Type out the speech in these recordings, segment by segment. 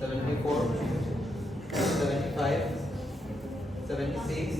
74, 75, 76,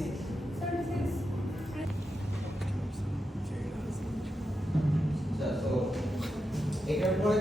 আচ্ছা, so এটার পরে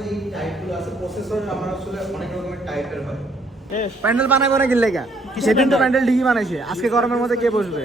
তো প্যান্ডেল ঠিকই বানাইছে। আজকে গরমের মধ্যে কে বসবে?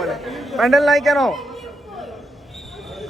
বলে। প্যান্ডেল নাই কেন?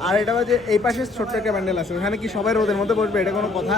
আর এটা হচ্ছে এই পাশে ছোট্ট একটা প্যান্ডেল আছে। ওখানে কি সবাই রোদের মধ্যে বসবে? এটা কোনো কথা?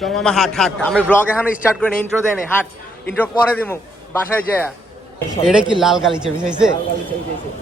চল মামা হাট হাট। আমি ব্লগ এখন স্টার্ট করি ইন্ট্রো দেয় হাট। ইন্ট্রো পরে দিমু বাসায় যায়। এটা কি লাল গালিচা বিছাইছে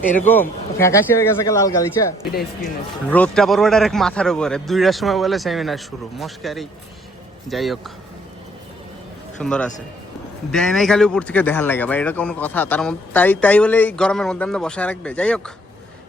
এরকম ফ্যাকাশি হয়ে গেছে কি লাল গালিচা। এটা স্ক্রিন আছে। রোদটা পড়বে এটার এক মাথার উপরে। দুইটার সময় বলে সেমিনার শুরু। মস্কারি। যাই হোক সুন্দর আছে। দেয় নাই খালি উপর থেকে দেখার লাগে ভাই এটা কোনো কথা। তার মধ্যে তাই তাই বলে এই গরমের মধ্যে আমরা বসায় রাখবে। যাই হোক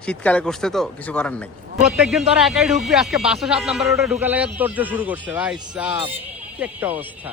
শীতকালে করছে তো কিছু করার নাই। প্রত্যেকদিন তোরা একাই ঢুকবি আজকে বাসো সাত নাম্বার রোডে ঢুকা লাগে তোর জন্য শুরু করছে। ভাই সাপ কি একটা অবস্থা।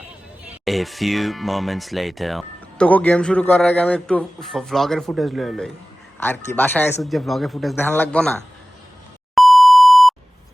A few moments later. তোকে গেম শুরু করার আগে আমি একটু ভ্লগের ফুটেজ লয়ে লই। আর কি বাসায় এসে যে ভ্লগের ফুটেজ দেখান লাগবো না।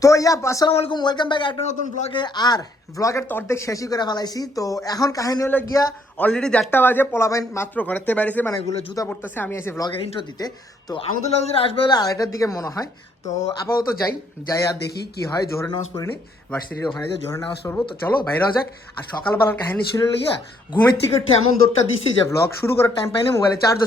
তো ইয়া আসসালামু আলাইকুম ওয়েলকাম ব্যাক একটা নতুন ব্লগে আর ব্লগের তো অর্ধেক শেষই করে ফেলাইছি। তো এখন কাহিনী হলো গিয়া অলরেডি দেড়টা বাজে পোলাবাইন মাত্র ঘরেতে বেরিয়েছে মানে এগুলো জুতা পড়তেছে আমি এসে ব্লগের ইন্ট্রো দিতে। তো আমাদুল্লাহ হুজুর আসবে হলে আড়াইটার দিকে মনে হয়। তো আপাতত যাই যাই আর দেখি কি হয়, জোহরের নামাজ পড়িনি ভার্সিটির ওখানে যে জোহরের নামাজ পড়ব। তো চলো বাইরেও যাক। আর সকালবেলার কাহিনী ছিল গিয়া, ঘুমের থেকে একটু এমন দৌড়টা দিছি যে ব্লগ শুরু করার টাইম পাইনি মোবাইলে চার্জও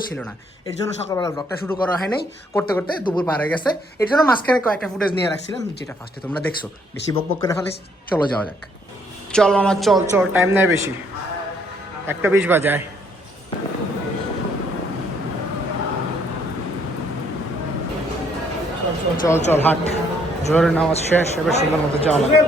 ছিল না। এর জন্য সকালবেলা ব্লগটা শুরু করা হয় নাই। করতে করতে দুপুর পার হয়ে গেছে। এর জন্য মাঝখানে কয়েকটা ফুটেজ নিয়ে রাখছিলাম, যেটা ফার্স্টে তোমরা দেখছ। বেশি বক বক করে ফেলেছি। চলো যাওয়া যাক। চল আমার চল চল টাইম নেয় বেশি। একটা বিশ বাজায়। চল চল চল চল হাট। জোরে নামাজ শেষ, এবার সুন্দর মতো লাগে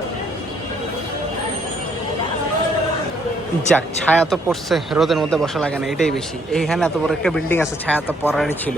যাক, ছায়া তো পড়ছে, রোদের মধ্যে বসা লাগে না, এটাই বেশি। এইখানে এত বড় একটা বিল্ডিং আছে, ছায়া তো পড়ারই ছিল।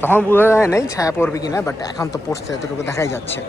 তখন বোঝা যায় নাই ছায়া পড়বে কিনা বাট এখন তো পড়ছে, এতটুকু দেখাই যাচ্ছে।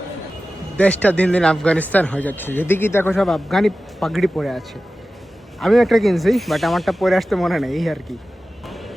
দেশটা দিন দিন আফগানিস্তান হয়ে যাচ্ছে। যেদিকে দেখো সব আফগানি পাগড়ি পরে আছে। আমিও একটা কিনছি বাট আমারটা পরে আসতে মনে নেই, এই আর কি।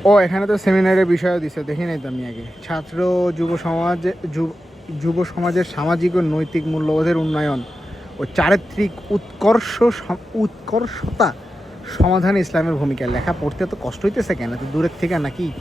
ও, এখানে তো সেমিনারের বিষয়ও দিছে, দেখি নাই তো আমি আগে। ছাত্র যুব সমাজ, যুব- সমাজের সামাজিক ও নৈতিক মূল্যবোধের উন্নয়ন ও চারিত্রিক উৎকর্ষ উৎকর্ষতা সমাধান ইসলামের ভূমিকা। লেখা পড়তে তো কষ্ট হইতেছে কেন? তো দূরের থেকে নাকি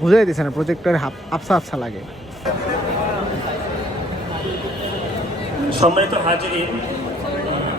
বুঝাই দিছে না প্রজেক্টর আফসা আফসা লাগে। সম্মানিত হাজিরিন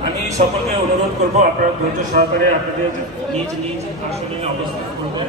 আমি সকলকে অনুরোধ করব, আপনারা ধৈর্য সহকারে আপনাদের নিজ নিজ আসনে অবস্থান করবেন।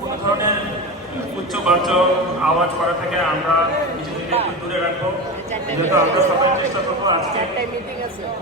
কোনো ধরনের উচ্চ বাচ্চ আওয়াজ করা থেকে আমরা নিজেদেরকে একটু দূরে রাখব। যেহেতু আমরা সবাই চেষ্টা করব আজকে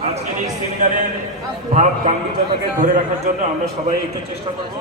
আজকের এই সেমিনারের ভাব গাম্ভীর্যতাকে ধরে রাখার জন্য আমরা সবাই একটু চেষ্টা করব।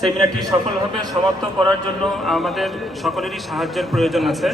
সেমিনারটি সফলভাবে সমাপ্ত করার জন্য আমাদের সকলেরই সাহায্যের প্রয়োজন আছে।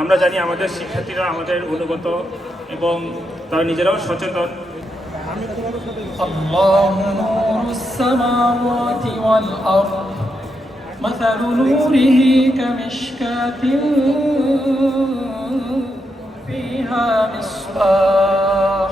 আমরা জানি আমাদের শিক্ষার্থীরা আমাদের অনুগত এবং তারা নিজেরাও সচেতন الله نور السماوات والأرض مثل نوره كمشكاة فيها مصباح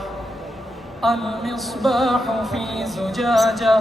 المصباح في زجاجة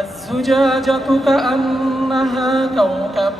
الزجاجة كأنها كوكب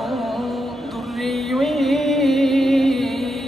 دري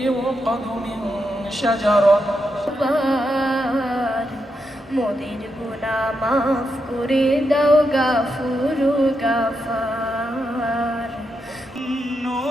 يوقد من شجرة বার মোদের গুনা মাফ করে দাও গাফুরু গাফার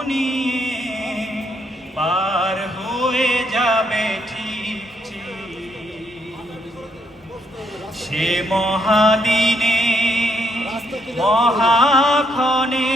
নিয়ে পার হয়ে যাবে ঠিক সে মহাদিনে মহাক্ষণে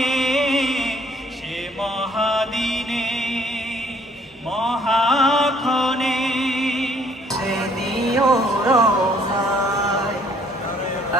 দিও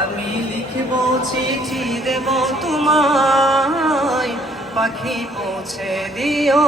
আমি লিখব চিঠি, দেব তোমায়। পাখি পৌঁছে দিও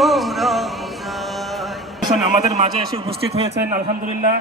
আমাদের মাঝে এসে উপস্থিত হয়েছেন, আলহামদুলিল্লাহ।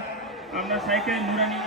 আমরা সাইকেল, নুরানি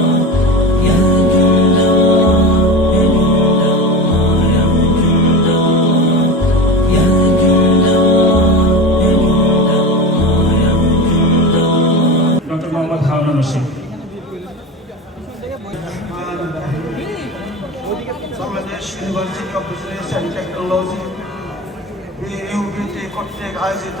ইউবিটি কর্তৃক আয়োজিত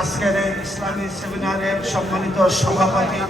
আজকের এই ইসলামী সেমিনারের সম্মানিত সভাপতি,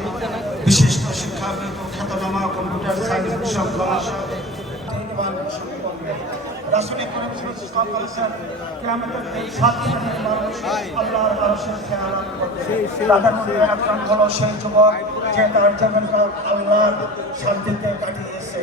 বিশিষ্ট শিক্ষাবিদ খ্যাতনামা কম্পিউটার সায়েন্স মানুষ যুবক, যে তার শান্তিতে কাটিয়েছে।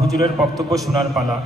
হুজুরের বক্তব্য শোনার পালা।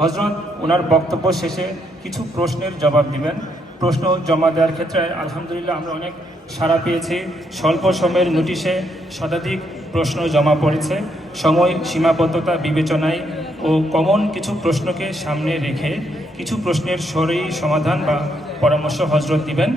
হজরত ওনার বক্তব্য শেষে কিছু প্রশ্নের জবাব দিবেন। প্রশ্ন জমা দেওয়ার ক্ষেত্রে আলহামদুলিল্লাহ আমরা অনেক সাড়া পেয়েছি। স্বল্প সময়ের নোটিশে শতাধিক প্রশ্ন জমা পড়েছে। সময় সীমাবদ্ধতা বিবেচনায় ও কমন কিছু প্রশ্নকে সামনে রেখে কিছু প্রশ্নের সরেই সমাধান বা পরামর্শ হজরত দিবেন।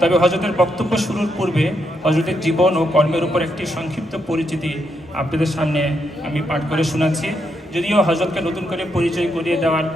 তবে হজরতের বক্তব্য শুরুর পূর্বে হজরতের জীবন ও কর্মের উপর একটি সংক্ষিপ্ত পরিচিতি আপনাদের সামনে আমি পাঠ করে শোনাচ্ছি। যদিও হজরতকে নতুন করে পরিচয় করিয়ে দেওয়ার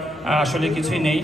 আসলে কিছুই নেই।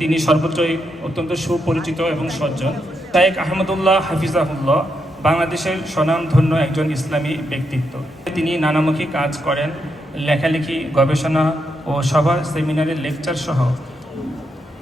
তিনি সর্বত্রই অত্যন্ত সুপরিচিত এবং সজ্জন। শায়েক আহমদুল্লাহ হাফিজাহুল্লাহ বাংলাদেশের স্বনামধন্য একজন ইসলামী ব্যক্তিত্ব। তিনি নানামুখী কাজ করেন, লেখালেখি, গবেষণা ও সভা সেমিনারের লেকচার সহ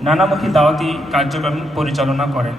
নানামুখী দাওয়াতি কার্যক্রম পরিচালনা করেন।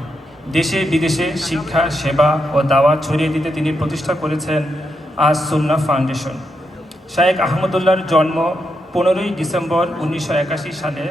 দেশে বিদেশে শিক্ষা, সেবা ও দাওয়াত ছড়িয়ে দিতে তিনি প্রতিষ্ঠা করেছেন আজ সুন্না ফাউন্ডেশন। শায়েক আহমদুল্লাহর জন্ম পনেরোই ডিসেম্বর উনিশশো একাশি সালে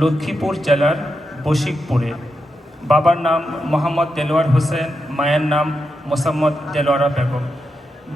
লক্ষ্মীপুর জেলার বশিকপুরে। বাবার নাম মোহাম্মদ দেলোয়ার হোসেন, মায়ের নাম মোসাম্মদ দেলোয়ারা বেগম।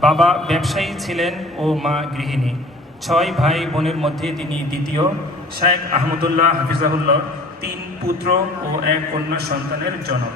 বাবা ব্যবসায়ী ছিলেন ও মা গৃহিণী। ছয় ভাই বোনের মধ্যে তিনি দ্বিতীয়। শায়েখ আহমদুল্লাহ হাফিজাহুল্লাহ তিন পুত্র ও এক কন্যা সন্তানের জনক।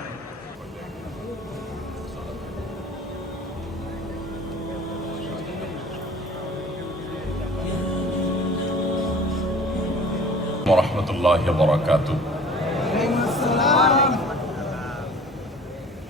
রহমতুল্লাহ বরাকাত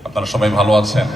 আপনারা সবাই ভালো আছেন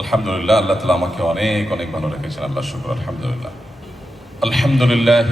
আলহামদুলিল্লাহ আল্লাহ তালা আমাকে অনেক অনেক ভালো রেখেছেন আল্লাহ শুক্র আলহামদুলিল্লাহ আলহামদুলিল্লাহ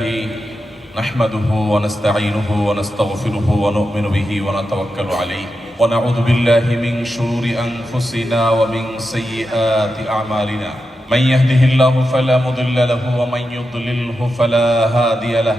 نحمده ونستعينه ونستغفره ونؤمن به ونتوكل عليه ونعوذ بالله من شرور أنفسنا ومن سيئات أعمالنا من يهده الله فلا مضل له ومن يضلله فلا هادي له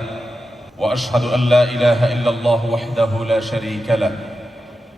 واشهد ان لا اله الا الله وحده لا شريك له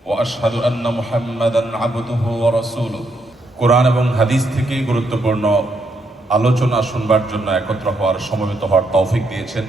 واشهد ان محمدا عبده ورسوله. কোরআন এবং হাদিস থেকে গুরুত্বপূর্ণ আলোচনা শুনবার জন্য একত্র হওয়ার সমবেত হওয়ার তৌফিক দিয়েছেন।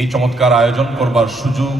এই চমৎকার আয়োজন করবার সুযোগ,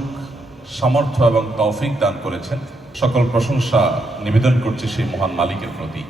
সামর্থ্য এবং তৌফিক দান করেছেন। সকল প্রশংসা নিবেদন করছি সেই মহান মালিকের প্রতি।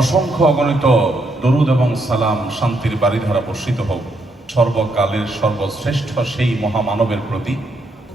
অসংখ্য অগণিত দরুদ এবং সালাম শান্তির বাড়িধারা বর্ষিত হোক। সর্বকালের সর্বশ্রেষ্ঠ সেই মহামানবের প্রতি,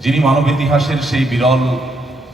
যিনি মানব ইতিহাসের সেই বিরল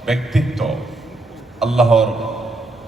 ব্যক্তিত্ব, আল্লাহর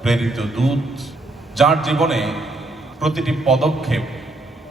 প্রেরিত দূত, যার জীবনে প্রতিটি পদক্ষেপ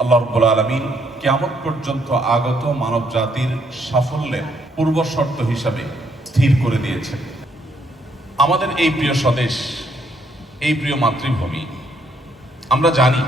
আল্লাহ রব্বুল আলমিন কেমন পর্যন্ত আগত মানব জাতির সাফল্যের পূর্ব শর্ত হিসাবে স্থির করে দিয়েছেন। আমাদের এই প্রিয় স্বদেশ, এই প্রিয় মাতৃভূমি, আমরা জানি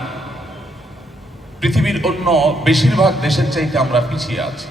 পৃথিবীর অন্য বেশিরভাগ দেশের চাইতে আমরা পিছিয়ে আছি।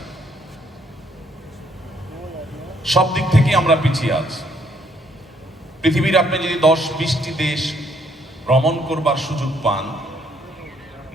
সব দিক থেকে আমরা পিছিয়ে আছি। পৃথিবীর আপনি যদি দশ, বিশটি দেশ ভ্রমণ করবার সুযোগ পান,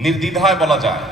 নির্দ্বিধায় বলা যায়,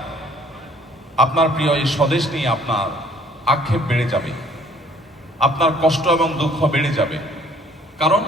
আপনার প্রিয় এই স্বদেশ নিয়ে আপনার আক্ষেপ বেড়ে যাবে, আপনার কষ্ট এবং দুঃখ বেড়ে যাবে। কারণ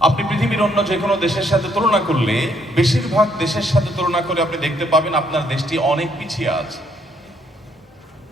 আপনি পৃথিবীর অন্য যে কোনো দেশের সাথে তুলনা করলে, বেশিরভাগ দেশের সাথে তুলনা করে আপনি দেখতে পাবেন আপনার দেশটি অনেক পিছিয়ে আছে।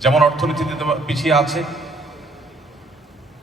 যেমন অর্থনীতিতে পিছিয়ে আছে।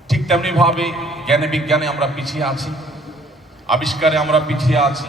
ঠিক তেমনি ভাবে জ্ঞানে বিজ্ঞানে আমরা পিছিয়ে আছি। আবিষ্কারে আমরা পিছিয়ে আছি।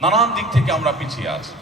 নানান দিক থেকে আমরা পিছিয়ে আছি।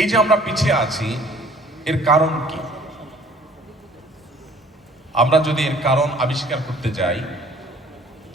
এই যে আমরা পিছিয়ে আছি, এর কারণ কি? আমরা যদি এর কারণ আবিষ্কার করতে যাই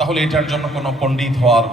তাহলে এটার জন্য কোনো পণ্ডিত হওয়ার,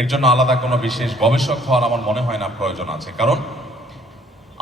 এর জন্য আলাদা কোনো বিশেষ গবেষক হওয়ার আমার মনে হয় না প্রয়োজন আছে। কারণ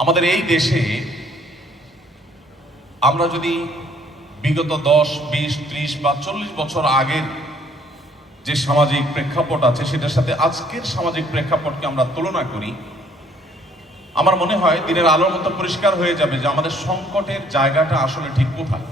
আমাদের এই দেশে আমরা যদি বিগত দশ, বিশ, ত্রিশ বা চল্লিশ বছর আগের যে সামাজিক প্রেক্ষাপট আছে, সেটার সাথে আজকের সামাজিক প্রেক্ষাপটকে আমরা তুলনা করি, আমার মনে হয় দিনের আলোর মতো পরিষ্কার হয়ে যাবে যে আমাদের সংকটের জায়গাটা আসলে ঠিক কোথায়।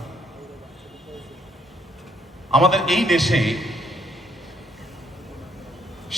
আমাদের এই দেশে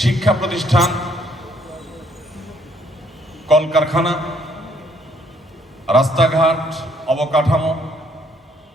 শিক্ষা প্রতিষ্ঠান, কলকারখানা, রাস্তাঘাট, অবকাঠামো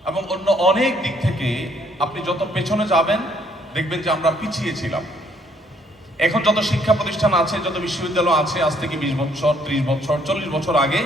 এবং অন্য অনেক দিক থেকে আপনি যত পেছনে যাবেন, দেখবেন যে আমরা পিছিয়ে ছিলাম। এখন যত শিক্ষা প্রতিষ্ঠান আছে, যত বিশ্ববিদ্যালয় আছে, আজ থেকে বিশ বছর, ত্রিশ বছর, চল্লিশ বছর আগে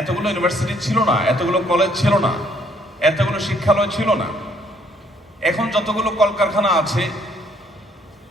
এতগুলো ইউনিভার্সিটি ছিল না, এতগুলো কলেজ ছিল না, এতগুলো শিক্ষালয় ছিল না। এখন যতগুলো কলকারখানা আছে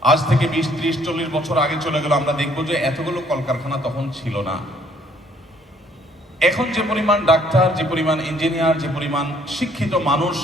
আজ থেকে বিশ, ত্রিশ, চল্লিশ বছর আগে চলে গেল, আমরা দেখব যে এতগুলো কলকারখানা তখন ছিল না। এখন যে পরিমাণ ডাক্তার, যে পরিমাণ ইঞ্জিনিয়ার, যে পরিমাণ শিক্ষিত মানুষ,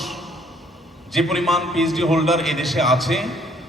যে পরিমাণ পিএইচডি হোল্ডার এ দেশে আছে,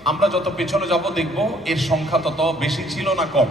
আমরা যত পেছনে যাব দেখব এর সংখ্যা তত বেশি ছিল না কম।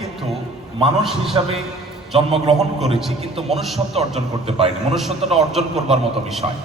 কিন্তু মানুষ হিসাবে জন্মগ্রহণ করেছি, কিন্তু মনুষ্যত্ব অর্জন করতে পারিনি। মনুষ্যত্বটা অর্জন করবার মতো বিষয়।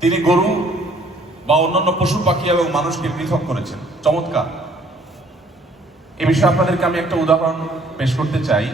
তিনি গরু বা অন্যান্য পশু, পাখি এবং মানুষকে পৃথক করেছেন। চমৎকার। এ বিষয়ে আপনাদেরকে আমি একটা উদাহরণ পেশ করতে চাই।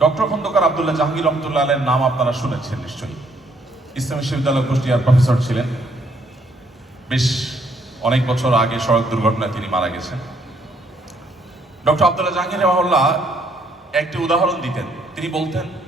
ডক্টর খন্দকার আবদুল্লাহ জাহাঙ্গীর রহমতুল্লাহ আলের নাম আপনারা শুনেছেন নিশ্চয়ই। ইসলাম বিশ্ববিদ্যালয় কুষ্টিয়ার প্রফেসর ছিলেন। বেশ অনেক বছর আগে সড়ক দুর্ঘটনায় তিনি মারা গেছেন। ডক্টর আবদুল্লাহ জাহাঙ্গীর রহমল্লাহ একটি উদাহরণ দিতেন। তিনি বলতেন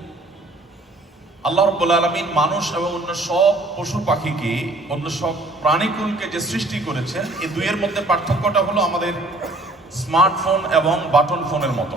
আল্লাহ রব্বুল আলমিন মানুষ এবং অন্য সব পশু পাখিকে, অন্য সব প্রাণীকুলকে যে সৃষ্টি করেছেন, এই দুইয়ের মধ্যে পার্থক্যটা হলো আমাদের স্মার্টফোন এবং বাটন ফোনের মতো।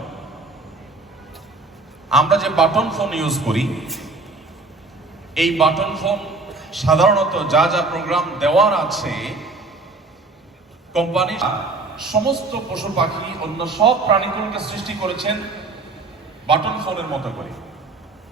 আমরা যে বাটন ফোন ইউজ করি, এই বাটন ফোন সাধারণত যা যা প্রোগ্রাম দেওয়ার আছে কোম্পানি সমস্ত পশু পাখি অন্য সব প্রাণীকুলকে সৃষ্টি করেছেন বাটন ফোনের মতো করে।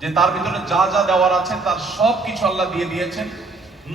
যে তার ভিতরে যা যা দেওয়ার আছে, তার সব কিছু আল্লাহ দিয়ে দিয়েছেন।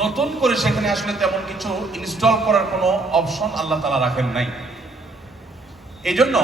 নতুন করে সেখানে আসলে তেমন কিছু ইনস্টল করার কোনো অপশন আল্লাহ তালা রাখেন নাই। এই জন্য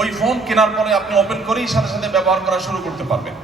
ওই ফোন কেনার পরে আপনি ওপেন করেই সাথে সাথে ব্যবহার করা শুরু করতে পারবেন।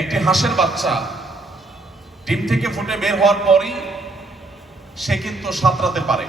একটি হাঁসের বাচ্চা ডিম থেকে ফুটে বের হওয়ার পরই সে কিন্তু সাঁতরাতে পারে।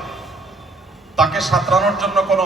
তাকে সাঁতরানোর জন্য কোনো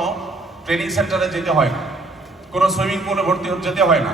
ট্রেনিং সেন্টারে যেতে হয় না। কোনো সুইমিং পুলে ভর্তি হতে যেতে হয় না।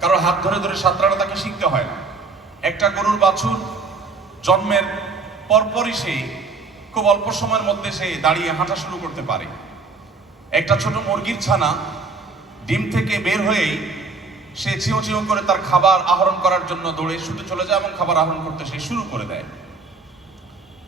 কারও হাত ধরে ধরে সাঁতরানো তাকে শিখতে হয় না। একটা গরুর বাছুর জন্মের পরপরই সে খুব অল্প সময়ের মধ্যে সে দাঁড়িয়ে হাঁটা শুরু করতে পারে। একটা ছোট মুরগির ছানা ডিম থেকে বের হয়েই সে চিও চিও করে তার খাবার আহরণ করার জন্য দৌড়ে ছুটে চলে যায় এবং খাবার আহরণ করতে সে শুরু করে দেয়।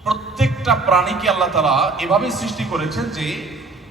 প্রত্যেকটা প্রাণীকে আল্লাহ তালা এভাবেই সৃষ্টি করেছেন যে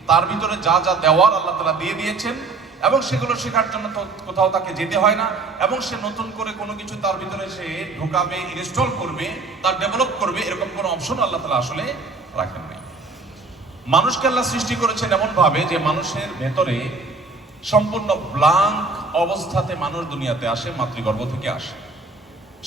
তার ভিতরে যা যা দেওয়ার আল্লাহ তালা দিয়ে দিয়েছেন এবং সেগুলো শেখার জন্য তো কোথাও তাকে যেতে হয় না, এবং সে নতুন করে কোনো কিছু তার ভিতরে সে ঢুকাবে ইনস্টল করবে, তার ডেভেলপ করবে, এরকম কোনো অপশন আল্লাহ তালা আসলে রাখেন নাই। মানুষকে আল্লাহ সৃষ্টি করেছেন এমনভাবে যে মানুষের ভেতরে সম্পূর্ণ ব্লাঙ্ক অবস্থাতে মানুষ দুনিয়াতে আসে, মাতৃগর্ভ থেকে আসে।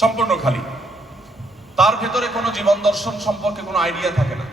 সম্পূর্ণ খালি। তার ভেতরে কোনো জীবন দর্শন সম্পর্কে কোনো আইডিয়া থাকে না।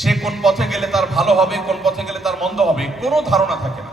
সে কোন পথে গেলে তার ভালো হবে, কোন পথে গেলে তার মন্দ হবে, কোনো ধারণা থাকে না।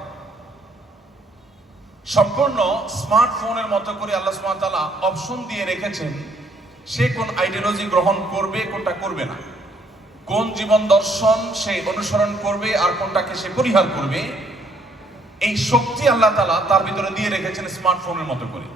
সম্পূর্ণ স্মার্টফোনের মতো করে আল্লাহ সুবহানাহু অপশন দিয়ে রেখেছেন, সে কোন আইডিওলজি গ্রহণ করবে, কোনটা করবে না। কোন জীবন দর্শন সে অনুসরণ করবে আর কোনটাকে সে পরিহার করবে, এই শক্তি আল্লাহ তালা তার ভিতরে দিয়ে রেখেছেন স্মার্টফোনের মতো করে।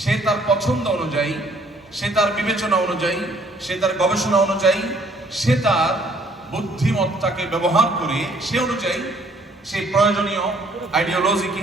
সে তার পছন্দ অনুযায়ী, সে তার বিবেচনা অনুযায়ী, সে তার গবেষণা অনুযায়ী, সে তার বুদ্ধিমত্তাকে ব্যবহার করে সে অনুযায়ী সে প্রয়োজনীয় আইডিওলজিকে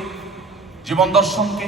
জীবন দর্শনকে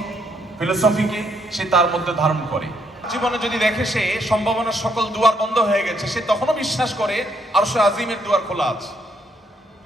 ফিলোসফিকে সে তার মধ্যে ধারণ করে। জীবনে যদি দেখে সে সম্ভাবনার সকল দুয়ার বন্ধ হয়ে গেছে, সে তখনও বিশ্বাস করে আর সে আজিমের দুয়ার খোলা আছে।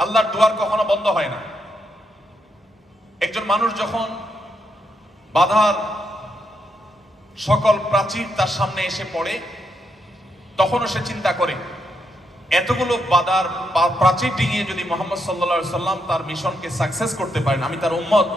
আল্লাহর দুয়ার কখনো বন্ধ হয় না। একজন মানুষ যখন বাধার সকল প্রাচীর তার সামনে এসে পড়ে, তখনও সে চিন্তা করে, এতগুলো বাধার প্রাচীর ডিঙিয়ে যদি মোহাম্মদ সাল্লা সাল্লাম তার মিশনকে সাকসেস করতে পারেন, আমি তার উম্মত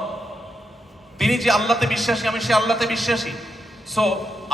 তিনি যে আল্লাহতে বিশ্বাসী, আমি সে আল্লাহতে বিশ্বাসী। সো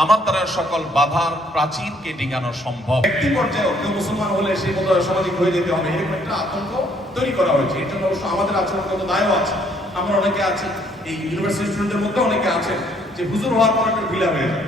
আমার দ্বারা সকল বাধার প্রাচীরকে ডিঙানো সম্ভব। ব্যক্তি পর্যায়ে কেউ মুসলমান হলে সেই মতো সামাজিক হয়ে যেতে হবে। এরকম একটা আতঙ্ক তৈরি করা হয়েছে। জন্য অবশ্য আমাদের আচরণগত দায়ও আছে। আমরা অনেকে আছি, এই ইউনিভার্সিটি স্টুডেন্টদের মধ্যে অনেকে আছে যে হুজুর হওয়ার পর একটু ঢিলা হয়ে যায়।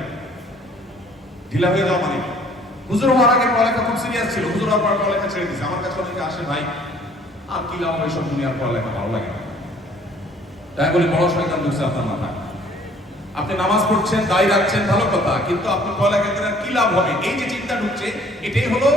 ঢিলা হয়ে যাওয়া মানে হুজুর হওয়ার আগে পড়ালেখা খুব সিরিয়াস ছিল। হুজুর হওয়ার পর পড়ালেখা ছেড়ে দিয়েছে আমার কাছে অনেকে আসে, ভাই, আর কি লাভ হয় সব দুনিয়ার পড়ালেখা ভালো লাগে না। বড় শয়তান ঢুকছে আপনার মাথায়। আপনি নামাজ পড়ছেন দায় রাখছেন, ভালো কথা, কিন্তু আপনি পড়ালেখা কি লাভ হবে? এই যে চিন্তা ঢুকছে, এটাই হলো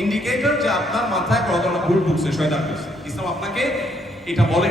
ইন্ডিকেটর যে আপনার মাথায় ভুল ঢুকছে, শয়তান ঢুকছে ইসলাম আপনাকে এটা বলে।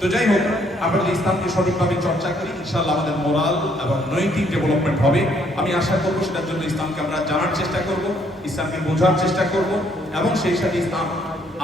তো যাই হোক, আমরা যদি ইসলামকে সঠিকভাবে চর্চা করি, ইনশাআল্লাহ আমাদের মোরাল এবং নৈতিক ডেভেলপমেন্ট হবে। আমি আশা করব সেটার জন্য ইসলামকে আমরা জানার চেষ্টা করব, ইসলামকে বোঝার চেষ্টা করব এবং সেই সাথে ইসলাম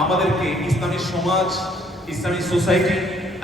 আমাদেরকে ইসলামী সমাজ, ইসলামী সোসাইটি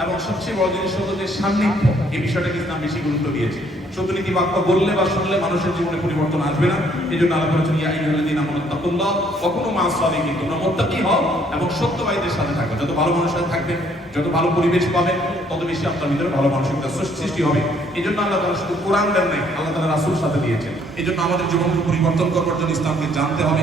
এবং সবচেয়ে বড় জিনিস হলো যে সান্নিধ্য এই বিষয়টাকে ইসলাম বেশি গুরুত্ব দিয়েছে। সত্য নীতি বাক্য বললে বা শুনলে মানুষের জীবনে পরিবর্তন আসবে না। এই জন্য আল্লাহ বলেছেন, ইয়া আইয়ুহাল্লাযীনা আমানু তাকুল্লাহ কখনো মা সালিহিন তোমরা মুত্তাকি হও এবং সত্যবাদীদের সাথে থাকো। যত ভালো মানুষের সাথে থাকবে, যত ভালো পরিবেশ পাবেন তত বেশি আপনার ভিতরে ভালো মানসিকতা সৃষ্টি হবে। এই জন্য আল্লাহ তাআলা শুধু কোরআন দেন নাই, আল্লাহ তাআলা রাসূল সাথে দিয়েছেন। এই জন্য আমাদের জীবনকে পরিবর্তন করবার জন্য ইসলামকে জানতে হবে,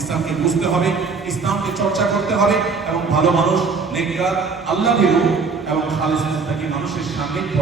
ইসলামকে বুঝতে হবে, ইসলামকে চর্চা করতে হবে এবং ভালো মানুষ, নেককার আল্লাহ এবং খালিস থাকি মানুষের সান্নিধ্য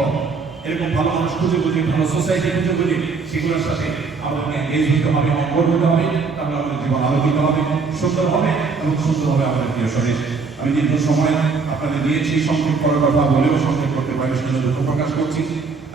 এরকম ভালো মানুষ খুঁজে খুঁজে ভালো সোসাইটি খুঁজে খুঁজে সেগুলোর সাথে আমাদেরকে এঙ্গেজ হতে হবে অঙ্গন হতে হবে তাহলে আমাদের জীবন আলোকিত হবে, সুন্দর হবে এবং সুন্দর হবে আমাদের প্রিয় শরীর আমি দীর্ঘ সময় আপনাদের দিয়েছি, সংক্ষেপ করার কথা বলেও সংক্ষেপ করতে পারি, সেজন্য দুঃখ প্রকাশ করছি।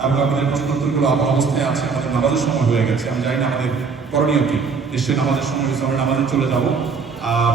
এবং আমাদের প্রশ্নোত্তরগুলো আবার অবস্থায় আছে, আমাদের নামাজের সময় হয়ে গেছে। আমি জানি না আমাদের করণীয় কি, নিশ্চয়ই নামাজের সময় হয়েছে, আমরা নামাজে চলে যাব।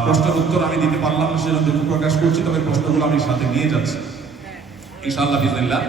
প্রশ্নের উত্তর আমি দিতে পারলাম না, সেজন্য দুঃখ প্রকাশ করছি, তবে প্রশ্নগুলো আমি সাথে নিয়ে যাচ্ছি। ইনশাআল্লাহ বিজনিল্লাহ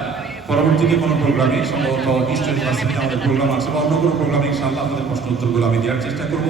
পরবর্তীতে কোনো প্রোগ্রামে, সম্ভবত ইস্ট ইউনিভার্সিটিতে আমাদের প্রোগ্রাম আছে বা অন্য কোনো প্রোগ্রামে, ইনশাআল্লাহ আমাদের প্রশ্ন উত্তরগুলো আমি দেওয়ার চেষ্টা করব।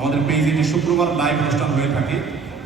আমাদের পেজে যে শুক্রবার লাইভ অনুষ্ঠান হয়ে থাকে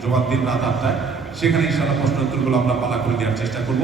জবাব দিন রাত আটটায়। সেখানে ইনশাআল্লাহ প্রশ্ন উত্তরগুলো আমরা পালা করে দেওয়ার চেষ্টা করব।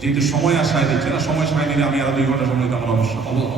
যেহেতু সময় আর সায় দিচ্ছে না, সময় সায় দিলে আমি আরও দুই ঘণ্টা সময় আমার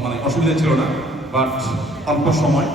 মানে অসুবিধা ছিল না। বাট অল্প সময়,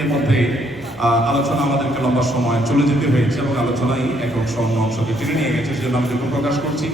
এর মধ্যে আলোচনা আমাদেরকে লম্বা সময় চলে যেতে হয়েছে এবং আলোচনায় এক অংশ অন্য অংশকে টেনে নিয়ে গেছে, সেজন্য আমি দুঃখ প্রকাশ করছি।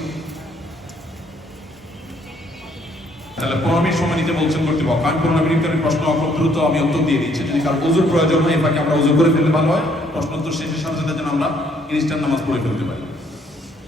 তাহলে মিনিট সময় নিতে বলছেন কর্তৃপক্ষ আমি মিনিট আমি প্রশ্ন খুব দ্রুত আমি উত্তর দিয়ে দিচ্ছি। যদি কারও ওজুর প্রয়োজন হয় এর আমরা ওজু করে ফেললে ভালো হয় প্রশ্ন উত্তর শেষের সাথে সাথে যেন আমরা ইনস্ট্যান্ট নামাজ পড়ে ফেলতে পারি।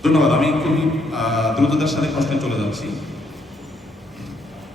ধন্যবাদ। আমি খুবই দ্রুততার সাথে প্রশ্নে চলে যাচ্ছি।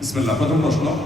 বিসমিল্লাহ। প্রথম প্রশ্ন।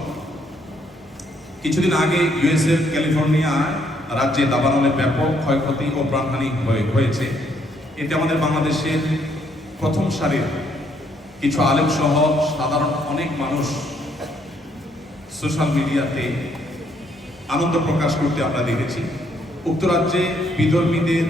কিছুদিন আগে ইউএসএর ক্যালিফোর্নিয়া রাজ্যে দাবানলের ব্যাপক ক্ষয়ক্ষতি ও প্রাণহানি হয়ে- হয়েছে। এতে আমাদের বাংলাদেশের প্রথম সারির কিছু আলেম সহ সাধারণ অনেক মানুষ সোশ্যাল মিডিয়াতে আনন্দ প্রকাশ করতে আমরা দেখেছি। উক্ত রাজ্যে বিধর্মীদের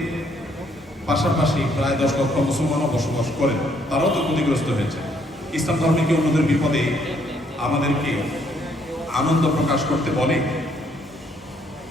পাশাপাশি প্রায় দশ লক্ষ মুসলমানও বসবাস করেন। তারাও তো ক্ষতিগ্রস্ত হয়েছে। ইসলাম ধর্মীকে অন্যদের বিপদে আমাদেরকে আনন্দ প্রকাশ করতে বলে,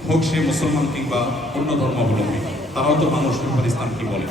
হোক সে মুসলমান কিংবা অন্য ধর্মাবলম্বী, তারাও তো মানুষ ইসলাম কি বলে।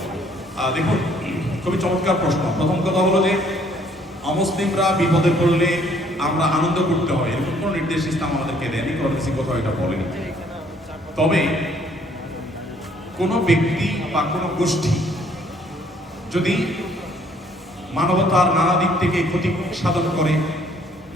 দেখুন, খুবই চমৎকার প্রশ্ন। প্রথম কথা হলো যে অমুসলিমরা বিপদে পড়লে আমরা আনন্দ করতে হবে এরকম কোনো নির্দেশ ইসলাম আমাদেরকে দেয়নি কিছু কোথাও এটা বলেনি। তবে কোনো ব্যক্তি বা কোনো গোষ্ঠী যদি মানবতার নানা দিক থেকে ক্ষতি সাধন করে,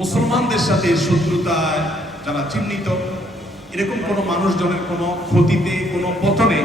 মুসলমানদের সাথে শত্রুতায় যারা চিহ্নিত, এরকম কোনো মানুষজনের কোনো ক্ষতিতে, কোনো পতনে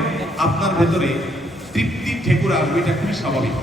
আপনার ভেতরে তৃপ্তি, ঠেকুরা এটা খুবই স্বাভাবিক।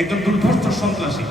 একজন দুর্ধর্ষ সন্ত্রাসী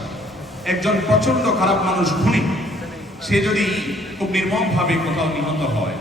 একজন প্রচণ্ড খারাপ মানুষ খুনি, সে যদি খুব নির্মমভাবে কোথাও নিহত হয়,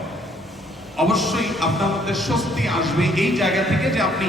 অবশ্যই আপনার মধ্যে স্বস্তি আসবে এই জায়গা থেকে যে আপনি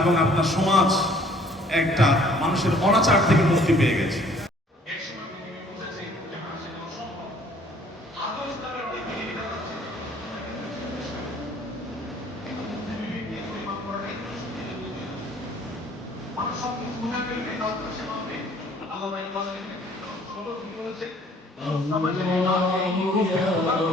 এবং আপনার সমাজ একটা মানুষের অনাচার থেকে মুক্তি পেয়ে গেছে।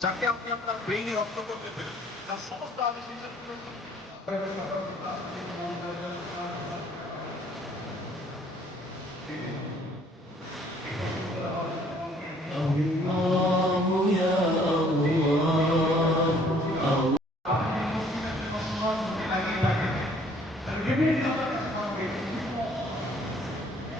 যাকে আপনি আপনার ব্রেইনে রপ্ত করতে পেরেছেন তার সমস্ত আদেশ কিন্তু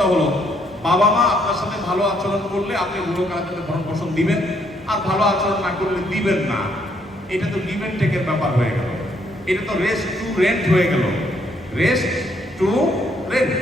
কথা হলো বাবা মা আপনার সাথে ভালো আচরণ করলে আপনি বুড়ো কালাতে ভরণ পোষণ দিবেন, আর ভালো আচরণ না করলে দিবেন না। এটা তো গিভ টেকের ব্যাপার হয়ে গেল। এটা তো রেস্ট টু রেন্ট হয়ে গেল। রেস্ট টু রেন্ট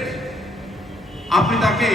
আপনি তাকে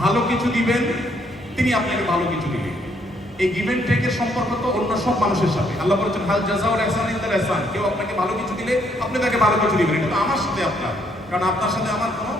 ভালো কিছু দিবেন, তিনি আপনাকে ভালো কিছু দিবেন এই গিভ এন্ড টেকের সম্পর্ক তো অন্য সব মানুষের সাথে। আল্লাহ বলেছেন, হাল জাজাউল ইহসান ইনদাল ইহসান কেউ আপনাকে ভালো কিছু দিলে আপনি তাকে ভালো কিছু দিবেন। এটা তো আমার সাথে আপনার। কারণ আপনার সাথে আমার কোনো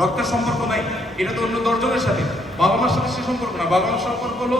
রক্তের সম্পর্ক নাই, এটা তো অন্য দশজনের সাথে। বাবা মার সাথে সে সম্পর্ক না। বাবা মার সম্পর্ক হলো,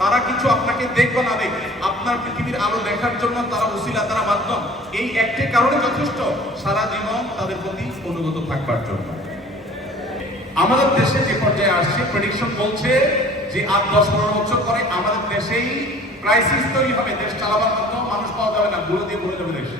তারা কিছু আপনাকে দেখবে না দেখ। আপনার পৃথিবীর আলো দেখার জন্য তারা উসিলা, তারা মাধ্যম এই একটি কারণে যথেষ্ট। সারা জীবন তাদের প্রতি অনুগত থাকবার জন্য। আমাদের দেশে যে পর্যায়ে আসছে প্রেডিকশন বলছে যে আর দশ, পনেরো বছর পরে আমাদের দেশেই ক্রাইসিস তৈরি হবে। দেশ চালাবার মতো মানুষ পাওয়া যাবে না। ঘুরে দিয়ে ঘুরে যাবে দেশে।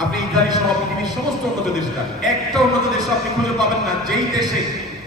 আপনি ইতালি সহ পৃথিবীর সমস্ত উন্নত দেশটা একটা উন্নত দেশ আপনি খুঁজে পাবেন না। যেই দেশে,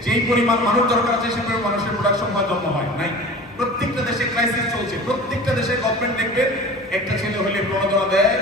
যেই পরিমাণ মানুষ দরকার আছে সেই পরিমাণ মানুষের প্রোডাকশন হয় জন্ম হয়। নাই। প্রত্যেকটা দেশে ক্রাইসিস চলছে। প্রত্যেকটা দেশে গভর্নমেন্ট দেখবে, একটা ছেলে হলে প্রণোদনা দেয়,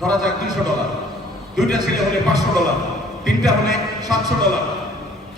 ধরা যাক দুইশো ডলার দুইটা ছেলে হলে পাঁচশো ডলার তিনটা হলে সাতশো ডলার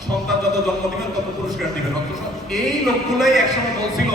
সন্তান যত জন্ম দিবেন তত পুরস্কার দিবেন অথচ এই লোকগুলাই একসময় বলছিল,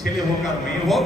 ছেলে হোক আর মেয়ে হোক,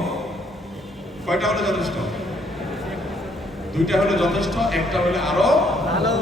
কয়টা হলে যথেষ্ট? দুইটা হলে যথেষ্ট একটা হলে আরও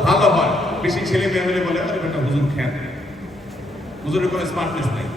ভালো হয়। বেশি ছেলে মেয়ে হলে বলে আরে বেটা হুজুর খেয়াল হুজুরের কোনো স্মার্টনেস নেই।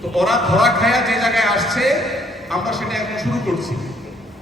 তো ওরা ধরা খায়া যে জায়গায় আসছে আমরা সেটা এখন শুরু করছি।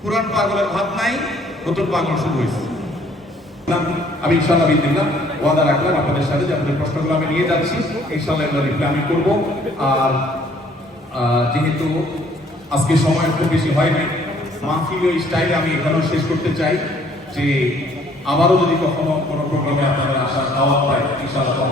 পুরান পাগলের ভাত নাই নতুন পাগল শুরু হয়েছে। আমি ইনশাল্লাহ বিদিল্লাহ ওয়াদা রাখলাম আপনাদের সাথে যে আপনাদের প্রশ্নগুলো আমি নিয়ে যাচ্ছি। ইনশাল্লাহ এগুলো রিপ্লাই আমি করব। আর যেহেতু আজকে সময় খুব বেশি হয়নি মাহফিলীয় স্টাইলে আমি এখানেও শেষ করতে চাই যে আবারও যদি কখনো কোনো প্রোগ্রামে আপনাদের আসার দাওয়াত পায়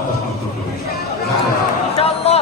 তখন ইনশাআল্লাহ।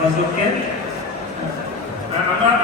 রাজুককে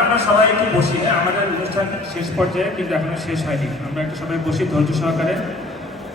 আমরা সবাই একটু বসি আমাদের অনুষ্ঠান শেষ পর্যায়ে কিন্তু এখনও শেষ হয়নি আমরা একটু সবাই বসি ধৈর্য সহকারে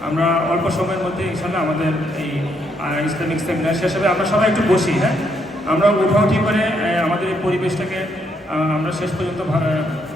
আমরা অল্প সময়ের মধ্যে ইনশাল্লাহ আমাদের এই ইসলামিক সেমিনার শেষ হবে আমরা সবাই একটু বসি হ্যাঁ আমরা উঠাউঠি করে আমাদের এই পরিবেশটাকে আমরা শেষ পর্যন্ত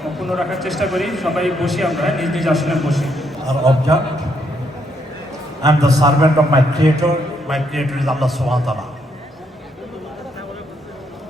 অক্ষুণ্ণ রাখার চেষ্টা করি সবাই বসি আমরা নিজ নিজ আসনে বসি আর am the servant of my creator. My creator is Allah subhanahu wa ta'ala.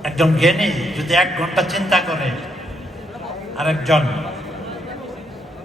একজন জ্ঞানী যদি এক ঘণ্টা চিন্তা করে আর একজন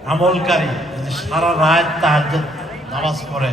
আমলকারী যদি সারা রাত তাহার নামাজ পড়ে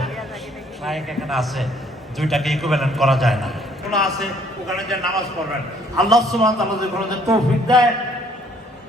শাহেক এখানে আছে দুইটাকে ইকুইভ্যালেন্ট করা যায় না। কোনো আছে, ওখানে যে নামাজ পড়বেন। আল্লাহ সুবহানাহু ওয়া তাআলা যে কোনো তৌফিক দেয়,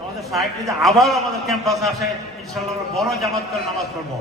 আমাদের সাহেব যদি আবার আমাদের ক্যাম্পাসে আসে ইনশাল্লাহ বড় জামাত করে নামাজ পড়ব।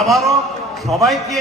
আবারও সবাইকে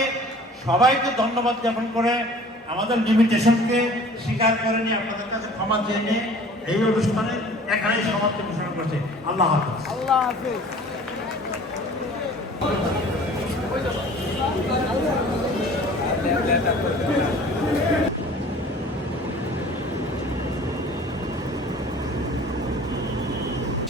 সবাইকে ধন্যবাদ জ্ঞাপন করে আমাদের লিমিটেশনকে স্বীকার করে নিয়ে আপনাদের কাছে ক্ষমা চেয়ে নিয়ে এই অনুষ্ঠানে এখানেই সমাপ্তি ঘোষণা করছে। আল্লাহ হাফিজ।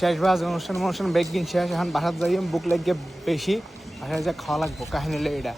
শেষ বাজ, অনুষ্ঠান অনুষ্ঠান বেগিন শেষ, এখন বাসার যাই বুক লাগবে বেশি, বাসায় যা খাওয়া লাগবো, কাহিনী হলো এটা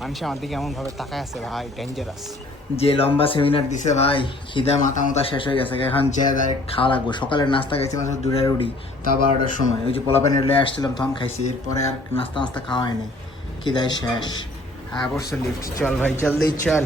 মানুষ আমার দিকে এমনভাবে তাকায় আছে, ভাই ডেঞ্জারাস যে লম্বা সেমিনার দিছে, ভাই, খিদা মাথা মাথা শেষ হয়ে গেছে, এখন যে ডাইরেক্ট খাওয়া লাগবে। সকালের নাস্তা খাইছি মাত্র দুটা রুটি তা বারোটার সময়। ওই যে পোলা প্যানের লয়ে আসছিলাম, তখন খাইছি, এরপরে আর নাস্তা নাস্তা খাওয়া হয়নি। খিদায় শেষ। হ্যাঁ বসছে লিফট চল ভাই, জলদি, চল।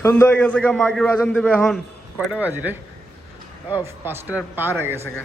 সন্ধ্যা হয়ে গেছে গা মাকে বাজান দেবে এখন। কয়টা বাজি রে? পাঁচটার পার হয়ে গেছে গা।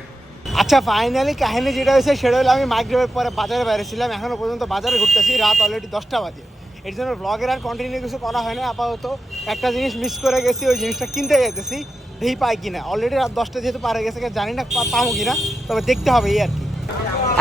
আচ্ছা ফাইনালি কাহিনী যেটা হয়েছে, সেটা হলো আমি মাইগ্রেভের পরে বাজারে বাইরে ছিলাম। এখনও পর্যন্ত বাজারে ঘুরতেছি, রাত অলরেডি দশটা বাজে। এর জন্য ব্লগের আর কন্টিনিউ কিছু করা হয় না, আপাতত। একটা জিনিস মিস করে গেছি, ওই জিনিসটা কিনতে যেতেছি দেখি পাই কিনা। অলরেডি রাত দশটা যেহেতু পারে গেছে জানি না পাবো কিনা, তবে দেখতে হবে এই আর কি।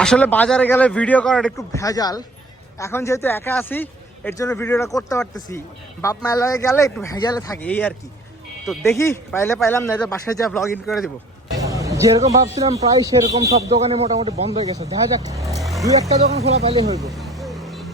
আসলে বাজারে গেলে ভিডিও করার একটু ভেজাল। এখন যেহেতু একা আছি, এর জন্য ভিডিওটা করতে পারতেছি। বাপ মায়ের গেলে একটু ভেজালে থাকে, এই আর কি। তো দেখি, পাইলে পাইলাম না বাসায় যা ব্লগ ইন করে দেবো। যেরকম ভাবছিলাম, প্রায় সেরকম সব দোকানে মোটামুটি বন্ধ হয়ে গেছে। দেখা যাক, দুই একটা দোকান খোলা পাইলেই হইব।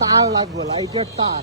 তার লাগবে লাইটের তার।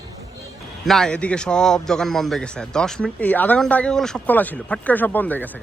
না, এদিকে সব দোকান বন্ধ হয়ে গেছে। দশ মিনিট, এই আধা ঘণ্টা আগে ওগুলো সব খোলা ছিল। ফট সব বন্ধ হয়ে গেছে।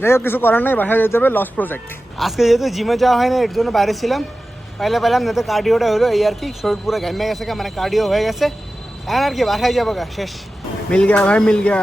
যাই হোক, কিছু করার নেই, বাসায় যেতে হবে লস প্রজেক্ট আজকে যেহেতু জিমে যাওয়া হয় না এর জন্য বাইরে ছিলাম। পাইলে পাইলাম না তো কার্ডিওটা হলো এই আর কি শরীর পুরো ঘামে গেছে মানে কার্ডিও হয়ে গেছে। এখন আর কি বাসায় যাব গা শেষ। মিল গয়া ভাই মিল গয়া।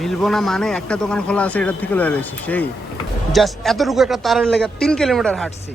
মিলবো না মানে একটা দোকান খোলা আছে এটার থেকে লয়ে রয়েছে সেই। জাস্ট এতটুকু একটা তারের লেগে তিন কিলোমিটার হাঁটছি।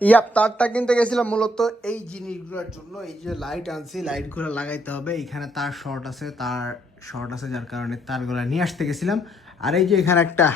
ইয়াপ তারটা কিনতে গেছিলাম মূলত এই জিনিসগুলোর জন্য এই যে লাইট আনছি লাইটগুলো লাগাইতে হবে। এখানে তার শর্ট আছে তার শর্ট আছে যার কারণে তারগুলো নিয়ে আসতে গেছিলাম। আর এই যে এখানে একটা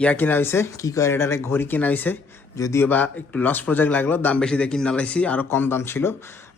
ইয়া কিনা হয়েছে কী কয় এটারে ঘড়ি কেনা হয়েছে যদিও বা একটু লস প্রজেক্ট লাগল দাম বেশি দিয়ে কিনা লাইছি আরও কম দাম ছিল।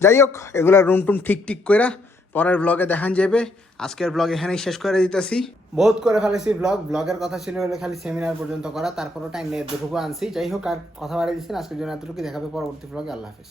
যাই হোক এগুলো রুম টুম ঠিক ঠিক করে পরের ব্লগে দেখান যাবে আজকের ব্লগ এখানেই শেষ করে দিতেছি। বহুত করে ফেলেছি ব্লগ ব্লগের কথা ছিল হলে খালি সেমিনার পর্যন্ত করা তারপরও টাইম নিয়ে এতটুকু আনছি। যাই হোক আর কথা বাড়িয়ে দিচ্ছি না, আজকের জন্য এতটুকু দেখাবে পরবর্তী ব্লগে আল্লাহ হাফিজ।